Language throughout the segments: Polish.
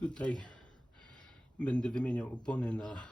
Tutaj będę wymieniał opony na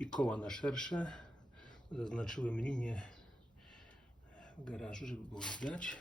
i koła na szersze. Zaznaczyłem linię w garażu, żeby było widać.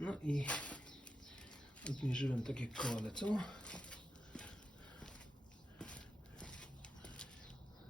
No i odmierzyłem tak jak koła lecą.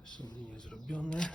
Są linie zrobione.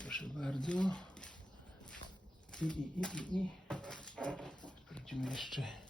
Proszę bardzo. I, i, i, i, i. Sprawdzimy jeszcze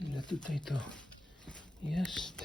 ile tutaj to jest.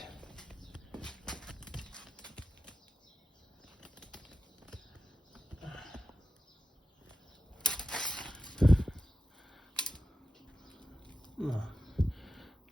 No,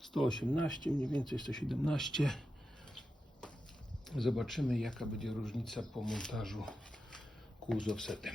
118, mniej więcej 117. Zobaczymy jaka będzie różnica po montażu kół z offsetem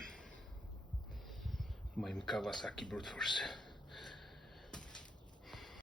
w moim Kawasaki Brute Force.